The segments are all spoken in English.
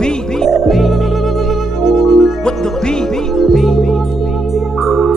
What the beat? What the beat?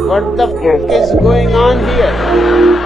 What the fuck is going on here?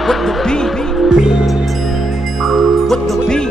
What the beat? What the beat?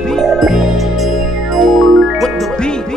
What the beat?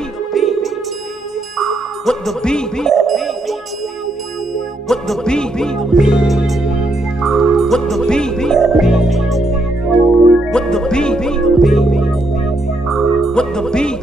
What the beat? What the beat? What the beat? What the beat? What the beat? What the beat?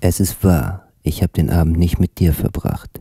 Es ist wahr, ich habe den Abend nicht mit dir verbracht,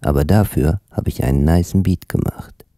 aber dafür habe ich einen nicen Beat gemacht.